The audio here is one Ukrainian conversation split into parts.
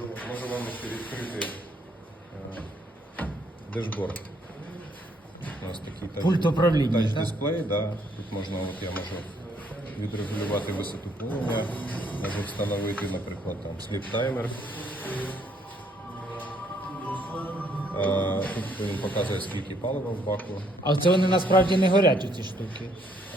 можете відкрити е, дешборд. У нас такий тач- Пульт управління, тач-дисплей, да. Тут можна, от я можу відрегулювати висоту плавання, можу встановити, наприклад, там сліп таймер. Е, Тут він показує, скільки палива в баку. А це вони насправді не горять у ці штуки.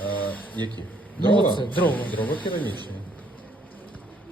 Е, які? Ну, оце, дрова. Дрова керамічні.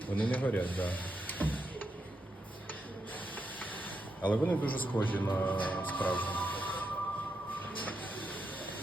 Вони не горять, так. Да. Але вони дуже схожі на справжні.